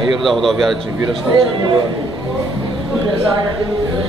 banheiro da rodoviária de Timbira estão circulando. Apesar que aqui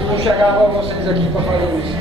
não chegava vocês aqui para fazer isso.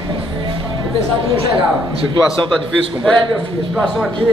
Eu pensava que não chegava. Situação tá difícil, É, companheiro? meu filho, a situação aqui,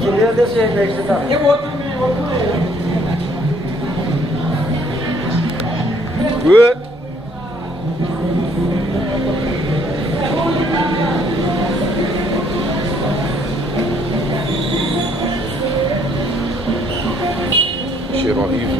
que é desse jeito aí que você tá vendo. Tem outro também, outro Ué. Cheiro horrível.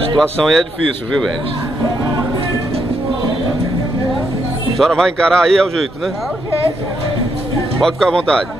A situação aí é difícil, viu, gente? A senhora vai encarar aí, é o jeito, né? É o jeito. Pode ficar à vontade.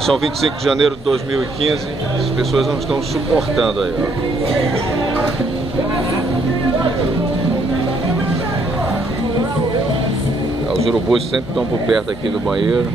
São 25 de janeiro de 2015. As pessoas não estão suportando aí, ó. Os urubus sempre estão por perto aqui do banheiro.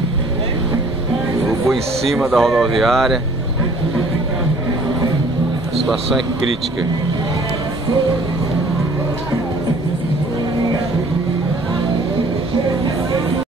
Urubu em cima da rodoviária. A situação é crítica.